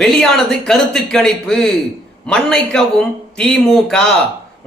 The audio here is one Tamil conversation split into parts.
வெளியானது கருத்து கணிப்பு மண்ணை கவும் திமுக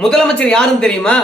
முதலமைச்சர் யாரும் தெரியுமா?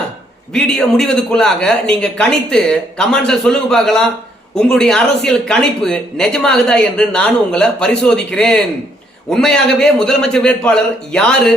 வீடியோ முடிவதுக்குள்ளாக நீங்க கணித்து கமெண்ட்ஸில் சொல்லுங்க பார்க்கலாம். உங்களுடைய அரசியல் கணிப்பு நிஜமாகுதா என்று நான் உங்களை பரிசோதிக்கிறேன். உண்மையாகவே முதலமைச்சர் வேட்பாளர் யாரு?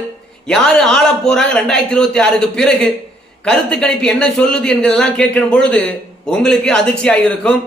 யாரு ஆள போறாங்க ரெண்டாயிரத்தி இருபத்தி ஆறுக்கு பிறகு? கருத்து கணிப்பு என்ன சொல்லுது என்கிறதெல்லாம் கேட்கிற பொழுது உங்களுக்கு அதிர்ச்சியாக இருக்கும்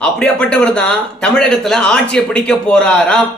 அப்படியாப்பட்டவர் தான் தமிழகத்துல ஆட்சியை பிடிக்க போறாராம்.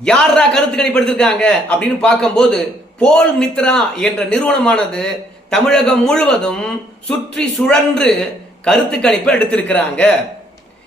யாரா கருத்து கணிப்பு எடுத்திருக்காங்க அப்படின்னு பார்க்கும்போது போல் மித்ரா என்ற நிறுவனமானது தமிழகம் முழுவதும் சுற்றி சுழன்று கருத்து கணிப்பு எடுத்திருக்கிறாங்க.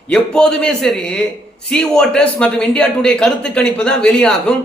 எப்போதுமே சரி சி ஓட்டர்ஸ் மற்றும் இந்தியா டுடே கருத்து கணிப்பு தான் வெளியாகும்.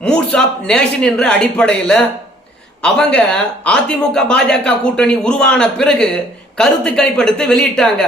மூட்ஸ் ஆஃப் நேஷன் என்ற அடிப்படையில் அவங்க அதிமுக பாஜக கூட்டணி உருவான பிறகு கருத்து கணிப்பு எடுத்து வெளியிட்டாங்க.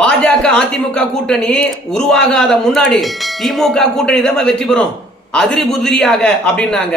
பாஜக அதிமுக கூட்டணி உருவாகாத முன்னாடி திமுக கூட்டணி தான் வெற்றி பெறும். அதிரி புதிரியாக அப்படின்னாங்க.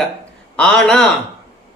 ஆனா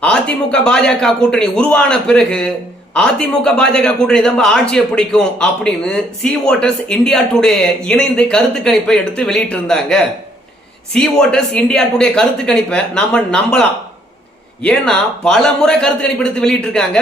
அதிமுக பாஜக கூட்டணி உருவான பிறகு அதிமுக பாஜக கூட்டணி தான் ஆட்சியை பிடிக்கும் அப்படின்னு சி ஓட்டர்ஸ் இந்தியா டுடே இணைந்து கருத்து கணிப்பை எடுத்து வெளியிட்டு இருந்தாங்க சி ஓட்டர்ஸ் இந்தியா டுடே கருத்து கணிப்பை நம்ம நம்பலாம். ஏன்னா பல முறை கருத்து கணிப்பு எடுத்து வெளியிட்டிருக்காங்க.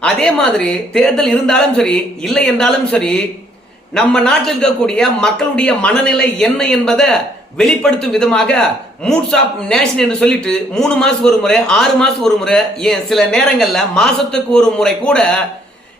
அதே மாதிரி தேர்தல் இருந்தாலும் சரி இல்லை என்றாலும் சரி நம்ம நாட்டில் இருக்கக்கூடிய மக்களுடைய மனநிலை என்ன என்பதை வெளிப்படுத்தும் விதமாக மூட்ஸ் ஆஃப் நேஷன் என்று சொல்லிட்டு மூணு மாசம் ஒரு முறை ஆறு மாசம் ஒரு முறை ஏன் சில நேரங்களில் மாசத்துக்கு ஒரு முறை கூட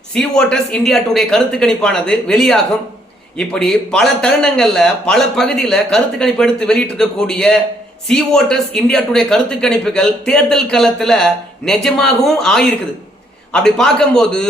சி இந்தியா டுடே கருத்து கணிப்பானது வெளியாகும். இப்படி பல தருணங்களில் பல பகுதியில் கருத்து கணிப்பு எடுத்து வெளியிட்டிருக்கக்கூடிய சி இந்தியா டுடே கருத்து கணிப்புகள் தேர்தல் களத்தில் நிஜமாகவும் ஆயிருக்குது அப்படி பார்க்கும்போது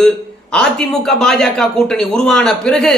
அதிமுக பாஜக கூட்டணி உருவான பிறகு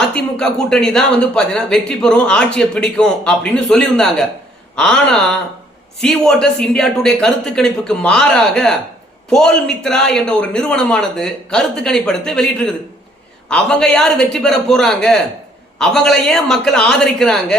அதிமுக கூட்டணி தான் வந்து பார்த்தீங்கன்னா வெற்றி பெறும் ஆட்சியை பிடிக்கும் அப்படின்னு சொல்லியிருந்தாங்க. ஆனால் சிஓட்டஸ் இந்தியா டுடே கருத்து கணிப்புக்கு மாறாக போல் மித்ரா என்ற ஒரு நிறுவனமானது கருத்து கணிப்படுத்து வெளியிட்டிருக்குது. அவங்க யார் வெற்றி பெற போறாங்க? அவங்கள ஏன் மக்கள் ஆதரிக்கிறாங்க?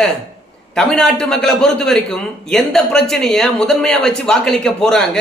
தமிழ்நாட்டு மக்களை பொறுத்த வரைக்கும் எந்த பிரச்சனையை முதன்மையா வச்சு வாக்களிக்க போறாங்க?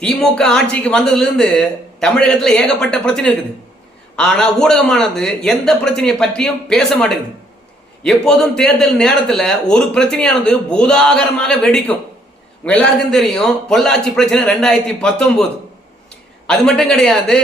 திமுக ஆட்சிக்கு வந்ததுலேருந்து தமிழகத்தில் ஏகப்பட்ட பிரச்சனை இருக்குது. ஆனால் ஊடகமானது எந்த பிரச்சனையை பற்றியும் பேச மாட்டேங்குது. எப்போதும் தேர்தல் நேரத்தில் ஒரு பிரச்சனையானது பூதாகரமாக வெடிக்கும். உங்கள் எல்லாருக்கும் தெரியும் பொள்ளாச்சி பிரச்சனை ரெண்டாயிரத்தி பத்தொம்போது. அது மட்டும் கிடையாது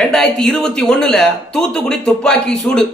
ரெண்டாயிரத்தி இருபத்தி ஒன்றில் தூத்துக்குடி துப்பாக்கி சூடு.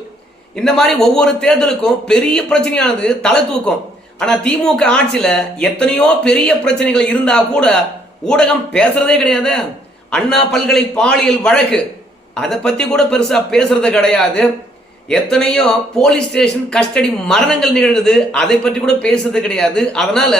இந்த மாதிரி ஒவ்வொரு தேர்தலுக்கும் பெரிய பிரச்சனையானது தலை தூக்கும். ஆனால் திமுக ஆட்சியில் எத்தனையோ பெரிய பிரச்சனைகள் இருந்தால் கூட ஊடகம் பேசுறதே கிடையாது. அண்ணா பல்கலை பாலியல் வழக்கு. அதை பத்தி கூட பெருசா பேசுறது கிடையாது. எத்தனையோ போலீஸ் ஸ்டேஷன் கஸ்டடி மரணங்கள் நிகழ்ந்தது. அதை பற்றி கூட பேசுறது கிடையாது. அதனால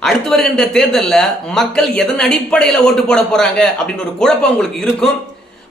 அடுத்து வருகின்ற தேர்தலில் மக்கள் எதன் அடிப்படையில் ஓட்டு போட போறாங்க அப்படின்னு ஒரு குழப்பம் உங்களுக்கு இருக்கும்.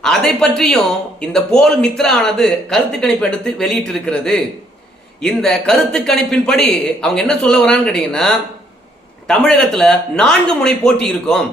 அதை பற்றியும் இந்த போல் மித்ரா ஆனது கருத்து கணிப்பு எடுத்து வெளியிட்டிருக்கிறது. இந்த கருத்து கணிப்பின்படி அவங்க என்ன சொல்ல வரான்னு கேட்டீங்கன்னா தமிழகத்துல நான்கு முனை போட்டி இருக்கும்.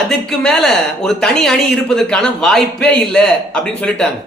அதுக்கு மேல ஒரு தனி அணி இருப்பதற்கான வாய்ப்பே இல்லை அப்படின்னு சொல்லிட்டாங்க.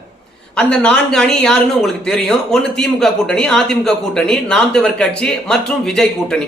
அந்த நான்கு அணி யாருன்னு உங்களுக்கு தெரியும். ஒன்று திமுக கூட்டணி அதிமுக கூட்டணி நாம் தமிழர் கட்சி மற்றும் விஜய் கூட்டணி.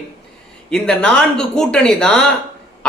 இந்த நான்கு கூட்டணி தான்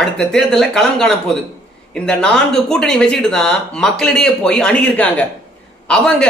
அடுத்த தேர்தலில் களம் காண போகுது. இந்த நான்கு கூட்டணி வச்சுக்கிட்டு தான் மக்களிடையே போய் அணுகியிருக்காங்க. அவங்க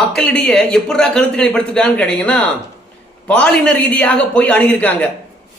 மக்களிடையே எப்படா கருத்து கணிப்படுத்திருக்காங்கன்னு கேட்டீங்கன்னா பாலின ரீதியாக போய் அணுகியிருக்காங்க.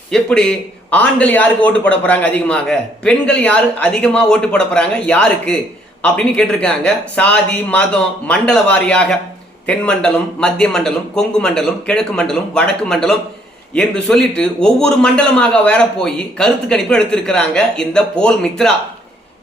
எப்படி? ஆண்கள் யாருக்கு ஓட்டு போட போறாங்க அதிகமாக? பெண்கள் யாரு அதிகமா ஓட்டு போட போறாங்க? யாருக்கு? அப்படின்னு கேட்டிருக்காங்க. சாதி மதம் மண்டல வாரியாக தென் மண்டலம் மத்திய மண்டலம் கொங்கு மண்டலம் கிழக்கு மண்டலம் வடக்கு மண்டலம் என்று சொல்லிட்டு ஒவ்வொரு மண்டலமாக வேற போய் கருத்து கணிப்பு எடுத்திருக்கிறாங்க இந்த போல் மித்ரா.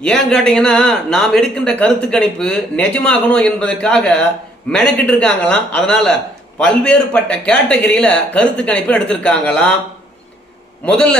ஏன் கேட்டீங்கன்னா நாம் எடுக்கின்ற கருத்து கணிப்பு நிஜமாகணும் என்பதற்காக மெனக்கிட்டு இருக்காங்களாம் அதனால பல்வேறுபட்ட கேட்டகரியில கருத்து கணிப்பு எடுத்திருக்காங்களாம். முதல்ல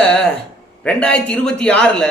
ரெண்டாயிரத்தி இருபத்தி ஆறில்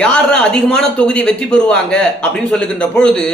யாரா அதிகமான தொகுதியை வெற்றி பெறுவாங்க அப்படின்னு சொல்லுகின்ற பொழுது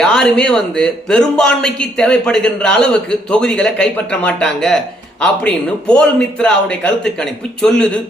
யாருமே வந்து பெரும்பான்மைக்கு தேவைப்படுகின்ற அளவுக்கு தொகுதிகளை கைப்பற்ற மாட்டாங்க அப்படின்னு போல் மித்ராவுடைய கருத்து கணிப்பு சொல்லுது.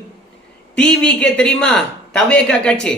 டிவிக்கே தெரியுமா? தவேகா கட்சி.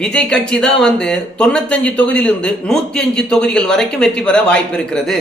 விஜய் கட்சி தான் வந்து தொண்ணூத்தஞ்சு தொகுதியிலிருந்து நூத்தி அஞ்சு தொகுதிகள் வரைக்கும் வெற்றி பெற வாய்ப்பு இருக்கிறது.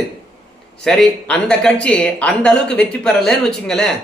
சரி அந்த கட்சி அந்த அளவுக்கு வெற்றி பெறலன்னு வச்சுங்களேன்.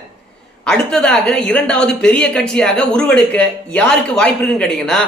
அடுத்ததாக இரண்டாவது பெரிய கட்சியாக உருவெடுக்க யாருக்கு வாய்ப்பு இருக்குன்னு கேட்டீங்கன்னா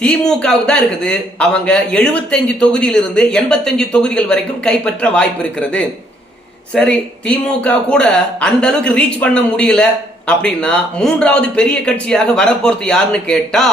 திமுகவுக்கு தான் இருக்குது. அவங்க எழுபத்தஞ்சு தொகுதியிலிருந்து எண்பத்தஞ்சு தொகுதிகள் வரைக்கும் கைப்பற்ற வாய்ப்பு இருக்கிறது. சரி திமுக கூட அந்த அளவுக்கு ரீச் பண்ண முடியல அப்படின்னா மூன்றாவது பெரிய கட்சியாக வரப்போறது யாருன்னு கேட்டா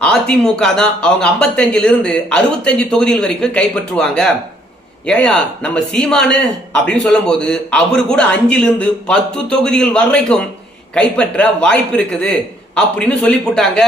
அதிமுக தான். அவங்க ஐம்பத்தஞ்சிலிருந்து அறுபத்தஞ்சு தொகுதிகள் வரைக்கும் கைப்பற்றுவாங்க. ஏயா நம்ம சீமானு அப்படின்னு சொல்லும்போது அவரு கூட அஞ்சிலிருந்து பத்து தொகுதிகள் வரைக்கும் கைப்பற்ற வாய்ப்பு இருக்குது அப்படின்னு சொல்லி போட்டாங்க.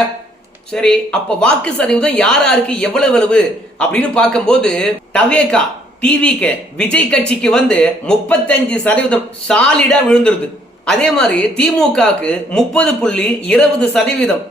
சரி அப்ப வாக்கு சதவீதம் யார் யாருக்கு எவ்வளவு எவ்வளவு அப்படின்னு பார்க்கும்போது தவேகா டிவிக்கு விஜய் கட்சிக்கு வந்து முப்பத்தஞ்சு சதவீதம் சாலிடா விழுந்துருது. அதே மாதிரி திமுகவுக்கு முப்பது புள்ளி இருபது சதவீதம்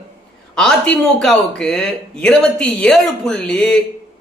அதிமுகவுக்கு இருபத்தி ஏழு புள்ளி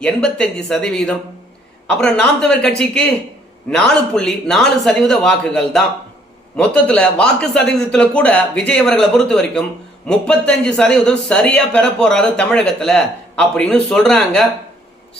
எண்பத்தஞ்சு சதவீதம். அப்புறம் நாம் தமிழ் கட்சிக்கு நாலு புள்ளி நாலு சதவீத வாக்குகள் தான். மொத்தத்தில் வாக்கு சதவீதத்தில் கூட விஜய் அவர்களை பொறுத்த வரைக்கும் முப்பத்தஞ்சு சதவீதம் சரியா பெற போறாரு தமிழகத்துல அப்படின்னு சொல்றாங்க.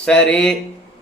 சரி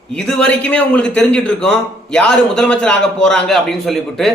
இது வரைக்குமே உங்களுக்கு தெரிஞ்சிட்டு இருக்கோம் யாரு முதலமைச்சர் ஆக போறாங்க அப்படின்னு சொல்லிவிட்டு.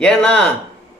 ஏன்னா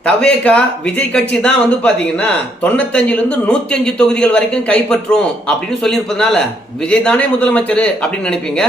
தவேகா விஜய் கட்சி தான் வந்து பாத்தீங்கன்னா தொண்ணூத்தஞ்சுல இருந்து நூத்தி அஞ்சு தொகுதிகள் வரைக்கும் கைப்பற்றும் அப்படின்னு சொல்லியிருப்பதனால விஜய் தானே முதலமைச்சர் அப்படின்னு நினைப்பீங்க?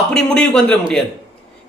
அப்படி முடிவுக்கு வந்துட முடியாது.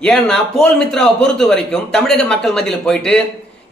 ஏன்னா போல் மித்ராவை பொறுத்த வரைக்கும் தமிழக மக்கள் மத்தியில் போயிட்டு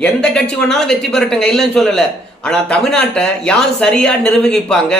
எந்த கட்சி வேணாலும் வெற்றி பெறட்டுங்க இல்லைன்னு சொல்லலை. ஆனால் தமிழ்நாட்டை யார் சரியா நிர்வகிப்பாங்க?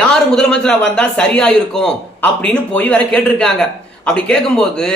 யார் முதலமைச்சராக வந்தால் சரியா இருக்கும் அப்படின்னு போய் வேற கேட்டிருக்காங்க. அப்படி கேட்கும்போது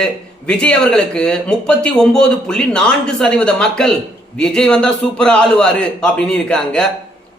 விஜய் அவர்களுக்கு முப்பத்தி ஒன்பது புள்ளி நான்கு சதவீத மக்கள் விஜய் வந்தா சூப்பரா ஆளுவாரு அப்படின்னு இருக்காங்க.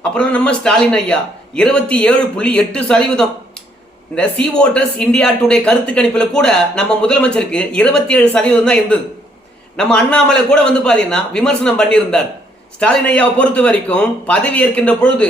அப்புறம் நம்ம ஸ்டாலின் ஐயா இருபத்தி ஏழு புள்ளி எட்டு சதவீதம். இந்த சி ஓட்டர்ஸ் இந்தியா டுடே கருத்து கணிப்பில் கூட நம்ம முதலமைச்சருக்கு இருபத்தி ஏழு சதவீதம் தான் இருந்தது. நம்ம அண்ணாமலை கூட வந்து பார்த்தீங்கன்னா விமர்சனம் பண்ணியிருந்தார். ஸ்டாலின் ஐயாவை பொறுத்த வரைக்கும் பதவி ஏற்கின்ற பொழுது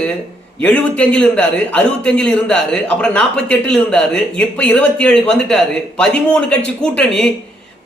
எழுபத்தி அஞ்சில் இருந்தாரு அறுபத்தஞ்சில் இருந்தாரு அப்புறம் நாற்பத்தி எட்டில் இருந்தாரு இப்ப இருபத்தி ஏழுக்கு வந்துட்டாரு. பதிமூணு கட்சி கூட்டணி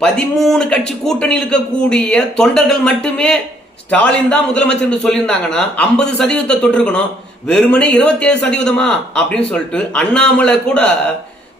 பதிமூணு கட்சி கூட்டணியில் இருக்கக்கூடிய தொண்டர்கள் மட்டுமே ஸ்டாலின் தான் முதலமைச்சர் என்று சொல்லியிருந்தாங்கன்னா ஐம்பது சதவீதத்தை தொட்டிருக்கணும். வெறுமனே இருபத்தி ஏழு சதவீதமா? அப்படின்னு சொல்லிட்டு அண்ணாமலை கூட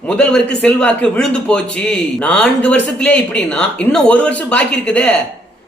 முதல்வருக்கு செல்வாக்கு விழுந்து போச்சு. நான்கு வருஷத்திலே இப்படின்னா இன்னும் ஒரு வருஷம் பாக்கி இருக்குதே.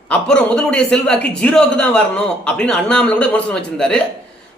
அப்புறம் முதலுடைய செல்வாக்கு ஜீரோக்கு தான் வரணும் அப்படின்னு அண்ணாமலை கூட விமர்சனம் வச்சிருந்தாரு.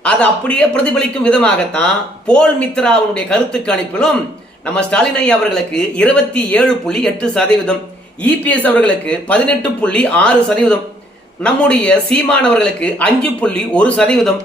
அது அப்படியே பிரதிபலிக்கும் விதமாகத்தான் போல் மித்ராவுடைய கருத்து கணிப்பிலும் நம்ம ஸ்டாலின் ஐயா அவர்களுக்கு இருபத்தி ஏழு புள்ளி எட்டு சதவீதம் இபிஎஸ் அவர்களுக்கு பதினெட்டு புள்ளி ஆறு சதவீதம் நம்முடைய சீமானவர்களுக்கு அஞ்சு புள்ளி ஒரு சதவீதம்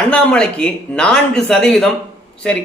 அண்ணாமலைக்கு நான்கு சதவீதம். சரி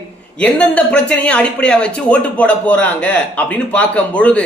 எந்தெந்த பிரச்சனையை அடிப்படையாக வச்சு ஓட்டு போட போறாங்க அப்படின்னு பார்க்கும் பொழுது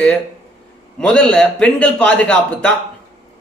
முதல்ல பெண்கள் பாதுகாப்பு தான்.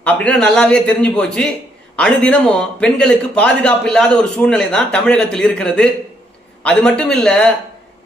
அப்படின்னா நல்லாவே தெரிஞ்சு போச்சு. அனுதினமும் பெண்களுக்கு பாதுகாப்பு இல்லாத ஒரு சூழ்நிலை தான் தமிழகத்தில் இருக்கிறது. அது மட்டும் இல்ல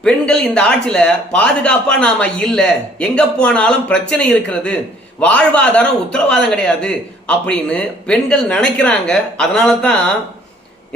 பெண்கள் இந்த ஆட்சியில பாதுகாப்பா நாம இல்ல. எங்க போனாலும் பிரச்சனை இருக்கிறது. வாழ்வாதாரம் உத்தரவாதம் கிடையாது அப்படின்னு பெண்கள் நினைக்கிறாங்க. அதனால தான்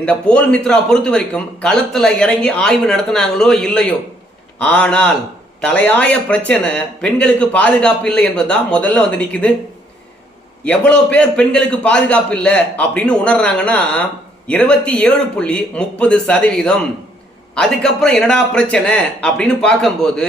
இந்த போல் மித்ரா பொறுத்த வரைக்கும் களத்தில் இறங்கி ஆய்வு நடத்தினாங்களோ இல்லையோ. ஆனால் தலையாய பிரச்சனை பெண்களுக்கு பாதுகாப்பு இல்லை என்பதுதான் முதல்ல வந்து நிற்குது எவ்வளோ பேர் பெண்களுக்கு பாதுகாப்பு இல்லை அப்படின்னு உணர்றாங்கன்னா இருபத்தி ஏழு புள்ளி முப்பது சதவீதம். அதுக்கப்புறம் என்னடா பிரச்சனை அப்படின்னு பார்க்கும்போது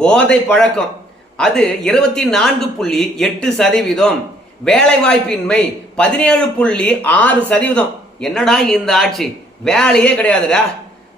போதை பழக்கம். அது இருபத்தி நான்கு புள்ளி எட்டு சதவீதம். வேலை வாய்ப்பின்மை பதினேழு புள்ளி ஆறு சதவீதம். என்னடா இந்த ஆட்சி? வேலையே கிடையாதுடா.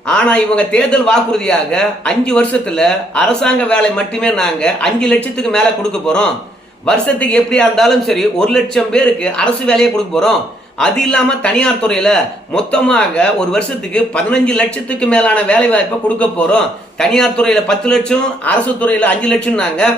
ஆனா இவங்க தேர்தல் வாக்குறுதியாக அஞ்சு வருஷத்துல அரசாங்க வேலை மட்டுமே நாங்க அஞ்சு லட்சத்துக்கு மேல கொடுக்க போறோம். வருஷத்துக்கு எப்படியா இருந்தாலும் சரி ஒரு லட்சம் பேருக்கு அரசு வேலையை கொடுக்க போறோம். அது இல்லாமல் தனியார் துறையில் மொத்தமாக ஒரு வருஷத்துக்கு பதினஞ்சு லட்சத்துக்கு மேலான வேலை வாய்ப்பை கொடுக்க போகிறோம் தனியார் துறையில் பத்து லட்சம் அரசு துறையில் அஞ்சு லட்சம் ஆனால்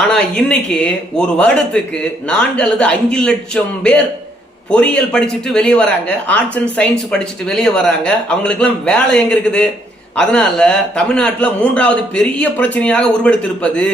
ஆனா இன்னைக்கு ஒரு வருடத்துக்கு நான்கு அல்லது அஞ்சு லட்சம் பேர் பொறியியல் படிச்சுட்டு வெளியே வராங்க. ஆர்ட்ஸ் அண்ட் சயின்ஸ் படிச்சுட்டு வெளியே வராங்க. அவங்களுக்கெல்லாம் வேலை எங்கே இருக்குது? அதனால தமிழ்நாட்டில் மூன்றாவது பெரிய பிரச்சனையாக உருவெடுத்திருப்பது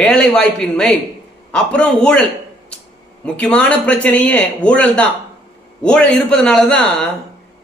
வேலை வாய்ப்பின்மை அப்புறம் ஊழல். முக்கியமான பிரச்சனையே ஊழல் தான் ஊழல் இருப்பதனால தான்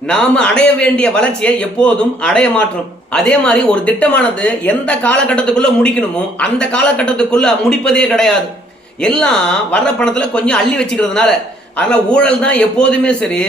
நாம் அடைய வேண்டிய வளர்ச்சியை எப்போதும் அடைய மாற்றோம் அதே மாதிரி ஒரு திட்டமானது எந்த காலகட்டத்துக்குள்ள முடிக்கணுமோ அந்த காலகட்டத்துக்குள்ள முடிப்பதே கிடையாது. எல்லாம் வர்ற பணத்துல கொஞ்சம் அள்ளி வச்சுக்கிறதுனால. அதனால ஊழல் தான் எப்போதுமே சரி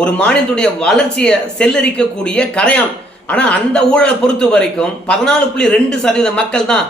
ஒரு மாநிலத்துடைய வளர்ச்சியை செல்லரிக்கக்கூடிய கரையான். ஆனா அந்த ஊழலை பொறுத்த வரைக்கும் பதினாலு புள்ளி ரெண்டு சதவீத மக்கள் தான்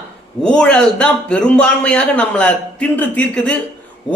ஊழல் தான் பெரும்பான்மையாக நம்மளை தின்று தீர்க்குது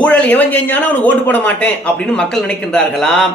ஊழல் எவன் செஞ்சானா அவனுக்கு ஓட்டு போட மாட்டேன் அப்படின்னு மக்கள் நினைக்கின்றார்களாம்.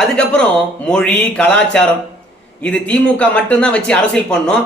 அதுக்கப்புறம் மொழி கலாச்சாரம். இது திமுக மட்டும்தான் வச்சு அரசியல் பண்ணோம்.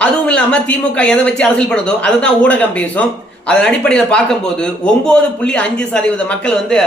அதுவும் இல்லாமல் திமுக எதை வச்சு அரசியல் பண்ணுதோ அதை தான் ஊடகம் பேசும். அதன் அடிப்படையில் பார்க்கும்போது ஒன்பது புள்ளி அஞ்சு சதவீத மக்கள் வந்து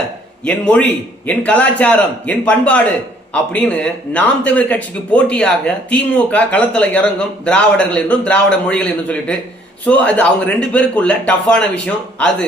என் மொழி என் கலாச்சாரம் என் பண்பாடு அப்படின்னு நாம் தமிழ் கட்சிக்கு போட்டியாக திமுக களத்தில் இறங்கும் திராவிடர்கள் என்றும் திராவிட மொழிகள் என்றும் சொல்லிட்டு ஸோ அது அவங்க ரெண்டு பேருக்குள்ள டஃப்பான விஷயம். அது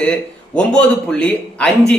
ஒம்பது புள்ளி அஞ்சு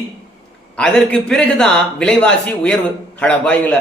அதற்கு பிறகுதான் விலைவாசி உயர்வு. அட பாய்ங்கள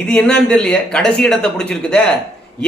இது என்னன்னு தெரியல கடைசி இடத்தை பிடிச்சிருக்குதே.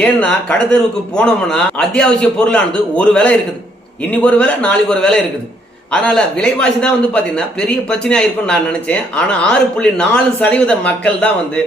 ஏன்னா கடத்தெருவுக்கு போனோம்னா அத்தியாவசிய பொருளானது ஒரு விலை இருக்குது. இன்னைக்கு ஒரு விலை நாளைக்கு ஒரு விலை இருக்குது. அதனால விலைவாசி தான் வந்து பார்த்தீங்கன்னா பெரிய பிரச்சனையாக இருக்கும்னு நான் நினச்சேன். ஆனால் ஆறு புள்ளி நாலு சதவீத மக்கள் தான் வந்து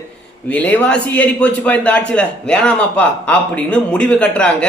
விலைவாசி ஏறி போச்சுப்பா இந்த ஆட்சியில். வேணாமாப்பா அப்படின்னு முடிவு கட்டுறாங்க.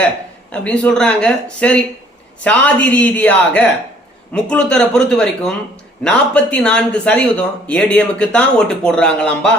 அப்படின்னு சொல்கிறாங்க சரி. சாதி ரீதியாக முக்குழுத்தரை பொறுத்த வரைக்கும் நாற்பத்தி நான்கு சதவீதம் ஏடிஎம்க்கு தான் ஓட்டு போடுறாங்களாம்பா.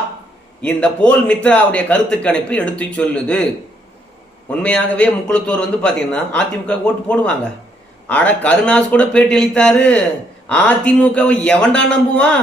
இந்த போல் மித்ராவுடைய கருத்து கணிப்பு எடுத்து சொல்லுது. உண்மையாகவே முக்குளத்தோர் வந்து பார்த்தீங்கன்னா அதிமுக ஓட்டு போடுவாங்க. ஆனால் கருணாஸ் கூட பேட்டி அளித்தாரு. அதிமுகவை எவன்டா நம்புவான்?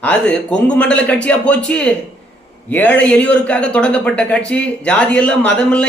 அது கொங்கு மண்டல கட்சியாக போச்சு. ஏழை எளியோருக்காக தொடங்கப்பட்ட கட்சி. ஜாதி எல்லாம்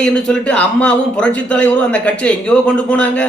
என்று சொல்லிட்டு அம்மாவும் புரட்சி தலைவரும் அந்த கட்சியை எங்கேயோ கொண்டு போனாங்க.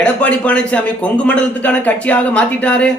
எடப்பாடி பழனிசாமி கொங்கு மண்டலத்துக்கான கட்சியாக மாத்திட்டாரு.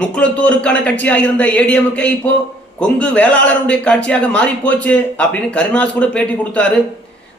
முக்குளத்தூருக்கான கட்சியாக இருந்த ஏடிஎம்கே இப்போ கொங்கு வேளாளருடைய கட்சியாக மாறி போச்சு அப்படின்னு கருணாஸ் கூட பேட்டி கொடுத்தாரு.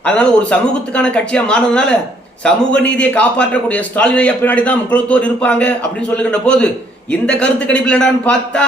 அதனால ஒரு சமூகத்துக்கான கட்சியா மாறினதுனால சமூக நீதியை காப்பாற்றக்கூடிய ஸ்டாலின் ஐயா பின்னாடி தான் முக்குளத்தோர் இருப்பாங்க அப்படின்னு சொல்லுகின்ற போது இந்த கருத்து கணிப்பில் என்னடான்னு பார்த்தா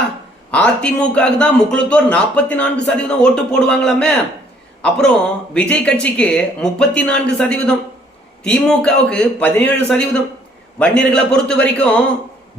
அதிமுகவுக்கு தான் முக்குளத்தோர் நாற்பத்தி நான்கு சதவீதம் ஓட்டு போடுவாங்களாமே. அப்புறம் விஜய் கட்சிக்கு முப்பத்தி நான்கு சதவீதம். திமுகவுக்கு பதினேழு சதவீதம். வன்னியர்களை பொறுத்த வரைக்கும்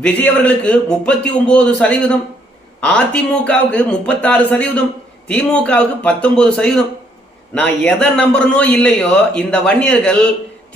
விஜய் அவர்களுக்கு முப்பத்தி ஒன்பது சதவீதம். அதிமுகவுக்கு முப்பத்தாறு சதவீதம். திமுகவுக்கு பத்தொன்பது சதவீதம். நான் எதை நம்புறனோ இல்லையோ இந்த வன்னியர்கள்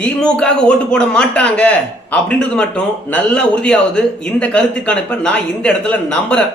திமுகவுக்கு ஓட்டு போட மாட்டாங்க அப்படின்றது மட்டும் நல்லா உறுதியாகுது இந்த கருத்து கணிப்பை நான் இந்த இடத்துல நம்புறேன்.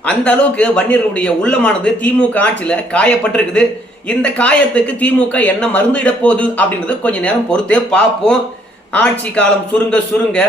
அந்த அளவுக்கு வன்னியர்களுடைய உள்ளமானது திமுக ஆட்சியில் காயப்பட்டிருக்குது. இந்த காயத்துக்கு திமுக என்ன மருந்து இடப்போகுது அப்படின்றத கொஞ்ச நேரம் பொறுத்தே பார்ப்போம். ஆட்சி காலம் சுருங்க சுருங்க.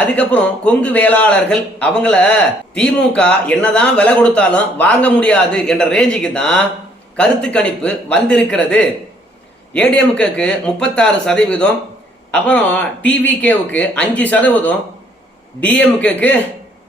அதுக்கப்புறம் கொங்கு வேளாளர்கள் அவங்கள திமுக என்னதான் விலை கொடுத்தாலும் வாங்க முடியாது என்ற ரேஞ்சுக்கு தான் கருத்து கணிப்பு வந்திருக்கிறது. ஏடிஎம்கேக்கு முப்பத்தாறு சதவீதம் அப்புறம் டிவிகேவுக்கு அஞ்சு சதவீதம் டிஎம்கேக்கு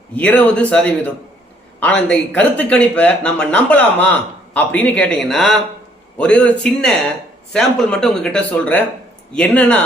இருபது சதவீதம். ஆனால் இந்த கருத்து கணிப்பை நம்ம நம்பலாமா அப்படின்னு கேட்டிங்கன்னா ஒரே ஒரு சின்ன சாம்பிள் மட்டும் உங்ககிட்ட சொல்கிறேன் என்னன்னா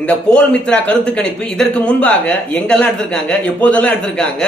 இந்த போல் மித்ரா கருத்து கணிப்பு இதற்கு முன்பாக எங்கெல்லாம் எடுத்திருக்காங்க எப்போதெல்லாம் எடுத்திருக்காங்க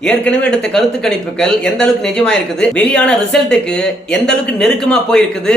ஏற்கனவே எடுத்த கருத்து கணிப்புகள் எந்த அளவுக்கு நிஜமா இருக்குது வெளியான ரிசல்ட்டுக்கு எந்த அளவுக்கு நெருக்கமா போயிருக்குது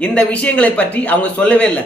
இந்த விஷயங்களை பற்றி அவங்க சொல்லவே இல்லை.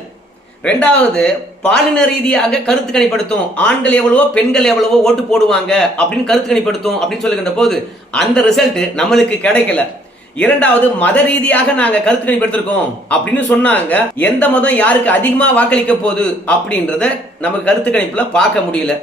ரெண்டாவது பாலின ரீதியாக கருத்து கணிப்படுத்தும் ஆண்கள் எவ்வளவோ பெண்கள் எவ்வளவோ ஓட்டு போடுவாங்க அப்படின்னு கருத்து கணிப்படுத்தும் அப்படின்னு சொல்லுகின்ற போது அந்த ரிசல்ட் நம்மளுக்கு கிடைக்கல. இரண்டாவது மத ரீதியாக நாங்க கருத்து கணிப்பெடுத்திருக்கோம் அப்படின்னு சொன்னாங்க. எந்த மதம் யாருக்கு அதிகமா வாக்களிக்க போகுது அப்படின்றத நமக்கு கருத்து கணிப்புல பார்க்க முடியல.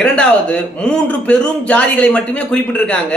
இரண்டாவது மூன்று பெரும் ஜாதிகளை மட்டுமே குறிப்பிட்டிருக்காங்க.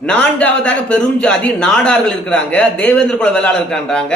நான்காவதாக பெரும் ஜாதி நாடார்கள் இருக்கிறாங்க. தேவேந்திர குல வேளாளர் இருக்கான்றாங்க.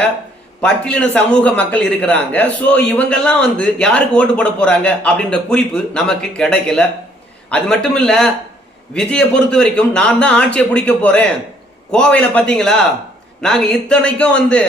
பட்டியலின சமூக மக்கள் இருக்கிறாங்க. ஸோ இவங்கெல்லாம் வந்து யாருக்கு ஓட்டு போட போறாங்க அப்படின்ற குறிப்பு நமக்கு கிடைக்கல. அது மட்டும் இல்ல விஜயை பொறுத்த வரைக்கும் நான் தான் ஆட்சியை பிடிக்க போறேன். கோவையில் பார்த்தீங்களா நாங்கள் இத்தனைக்கும் வந்து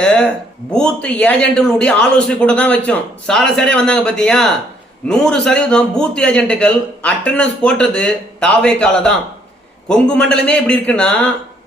பூத் ஏஜென்ட்டுகளுடைய ஆலோசனை கூட தான் வச்சோம். சாரசாரே வந்தாங்க பார்த்தியா நூறு சதவீதம் பூத் ஏஜென்ட்டுகள் அட்டண்டன்ஸ் போட்டது தாவேக்கால தான். கொங்கு மண்டலமே எப்படி இருக்குன்னா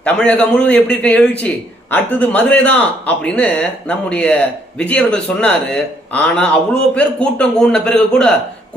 தமிழகம் முழுவதும் எப்படி இருக்க எழுச்சி? அடுத்தது மதுரை தான் அப்படின்னு நம்முடைய விஜய் அவர்கள் சொன்னார். ஆனால் அவ்வளோ பேர் கூட்டம் கூடின பிறகு கூட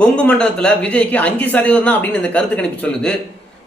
கொங்கு மண்டலத்தில் விஜய்க்கு அஞ்சு சதவீதம் தான் அப்படின்னு இந்த கருத்து கணிப்பு சொல்லுது.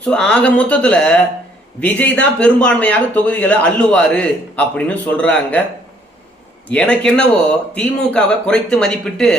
ஸோ ஆக மொத்தத்தில் விஜய் தான் பெரும்பான்மையாக தொகுதிகளை அள்ளுவாரு அப்படின்னு சொல்றாங்க. எனக்கு என்னவோ திமுகவை குறைத்து மதிப்பிட்டு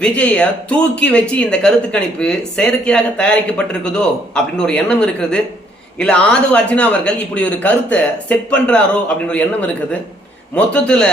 விஜய தூக்கி வச்சு இந்த கருத்து கணிப்பு செயற்கையாக தயாரிக்கப்பட்டிருக்குதோ அப்படின்னு ஒரு எண்ணம் இருக்குது இல்ல ஆது அர்ஜுனா அவர்கள் இப்படி ஒரு கருத்தை செட் பண்றாரோ அப்படின்னு ஒரு எண்ணம் இருக்குது. மொத்தத்துல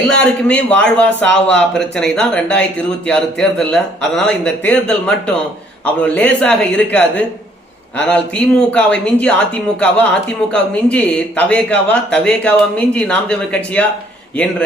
எல்லாருக்குமே வாழ்வா சாவா பிரச்சனை தான் ரெண்டாயிரத்தி இருபத்தி ஆறு தேர்தலில். அதனால இந்த தேர்தல் மட்டும் அவ்வளோ லேசாக இருக்காது. ஆனால் திமுகவை மிஞ்சி அதிமுகவா? அதிமுகவை மிஞ்சி தவேகாவா? தவேகாவா மிஞ்சி நாம் தமிழ் கட்சியா? என்ற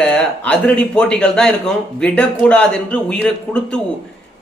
அதிரடி போட்டிகள் தான் இருக்கும். விடக்கூடாது என்று உயிரை கொடுத்து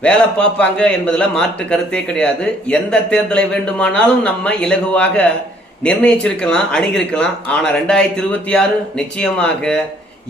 வேலை பார்ப்பாங்க என்பதில் மாற்று கருத்தே கிடையாது. எந்த தேர்தலை வேண்டுமானாலும் நம்ம இலகுவாக நிர்ணயிச்சிருக்கலாம் அணுகிருக்கலாம் ஆனால் ரெண்டாயிரத்தி இருபத்தி ஆறு நிச்சயமாக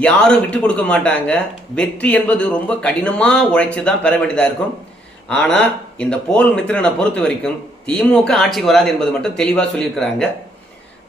யாரும் விட்டு கொடுக்க மாட்டாங்க. வெற்றி என்பது ரொம்ப கடினமாக உழைச்சி தான் பெற வேண்டியதாக இருக்கும். ஆனால் இந்த போல் மித்திரனை பொறுத்த வரைக்கும் திமுக ஆட்சிக்கு வராது என்பது மட்டும் தெளிவாக சொல்லியிருக்கிறாங்க.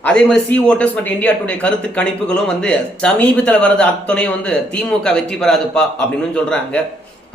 அதே மாதிரி சி ஓட்டர்ஸ் மற்றும் இந்தியா டுடே கருத்து கணிப்புகளும் வந்து சமீபத்தில் வர்றது அத்தனையும் வந்து திமுக வெற்றி பெறாதுப்பா அப்படின்னு சொல்றாங்க.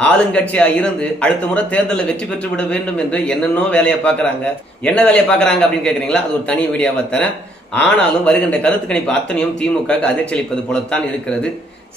ஆளுங்கட்சியா இருந்து அடுத்த முறை தேர்தலில் வெற்றி பெற்று விட வேண்டும் என்று என்னென்னோ வேலையை பார்க்குறாங்க. என்ன வேலையை பார்க்குறாங்க அப்படின்னு கேட்குறீங்களா அது ஒரு தனி வீடியோவை தரேன் ஆனாலும் வருகின்ற கருத்து கணிப்பு அத்தனையும் திமுக அதிர்ச்சியளிப்பது போலத்தான் இருக்கிறது.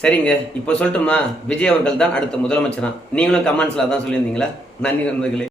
சரிங்க இப்போ சொல்லட்டுமா? விஜய் அவர்கள் தான் அடுத்த முதலமைச்சரா? நீங்களும் கமெண்ட்ஸில் அதான் சொல்லியிருந்தீங்களா? நன்றி நண்பர்களே.